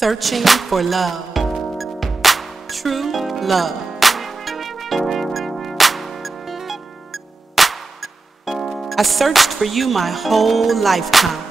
Searching for love. True love. I searched for you my whole lifetime.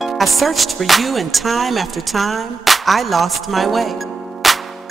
I searched for you and time after time I lost my way.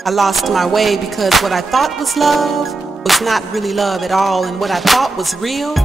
I lost my way because what I thought was love was not really love at all and what I thought was real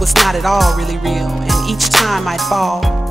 was not at all really real and each time I'd fall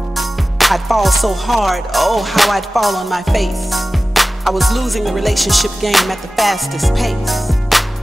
I'd fall so hard, oh how I'd fall on my face. I was losing the relationship game at the fastest pace.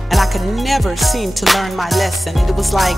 And I could never seem to learn my lesson. It was like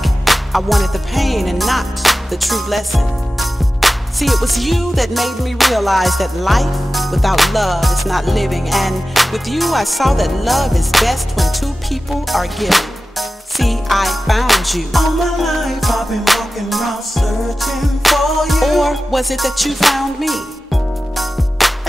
I wanted the pain and not the true lesson. See, it was you that made me realize that life without love is not living. And with you, I saw that love is best when two people are giving. See, I found you. All my life I've been walking around searching. Or was it that you found me?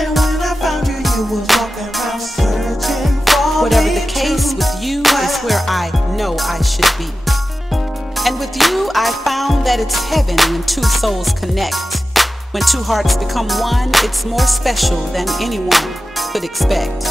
And when I found you, you was walking around searching for Whatever the case, with you is where I know I should be. And with you, I found that it's heaven when two souls connect. When two hearts become one, it's more special than anyone could expect.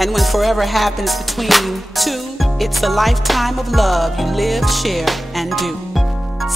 And when forever happens between two, it's a lifetime of love you live, share.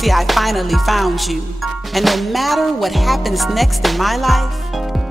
See, I finally found you. And no matter what happens next in my life,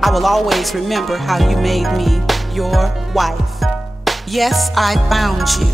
I will always remember how you made me your wife. Yes, I found you.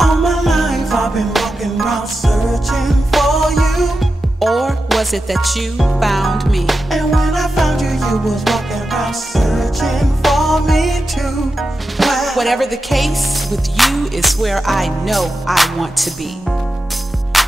All my life I've been walking around searching for you. Or was it that you found me? And when I found you, you was walking around searching for me too. Well, Whatever the case, with you is where I know I want to be.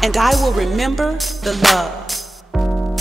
And I will remember the love.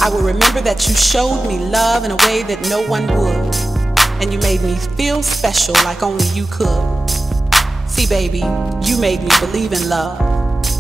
I will remember that you showed me love in a way that no one would. And you made me feel special like only you could. See, baby, you made me believe in love.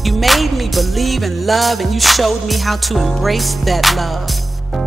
You made me believe in love and you showed me how to embrace that love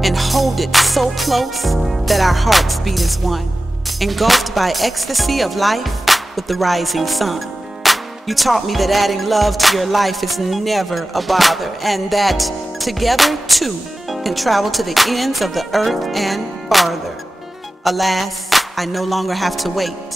and hold it so close that our hearts beat as one, engulfed by ecstasy of life with the rising sun. You taught me that adding love to your life is never a bother and that together two can travel to the ends of the earth and farther. Alas, I no longer have to wait,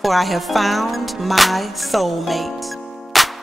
for I have found my soulmate.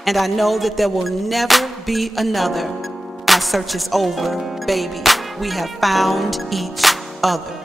And I know that there will never be another. My search is over, baby. We have found each other.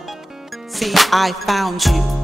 See, I found you.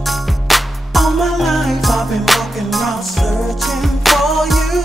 All my life I've been walking around searching for you.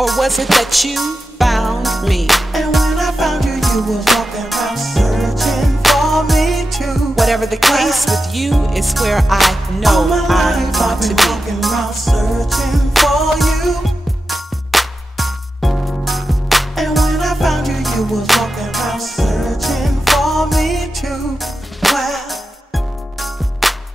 Or was it that you found me? And when I found you, you was walking around searching for me too. Whatever the case with you is where I All know my I life I've want to been be. walking around searching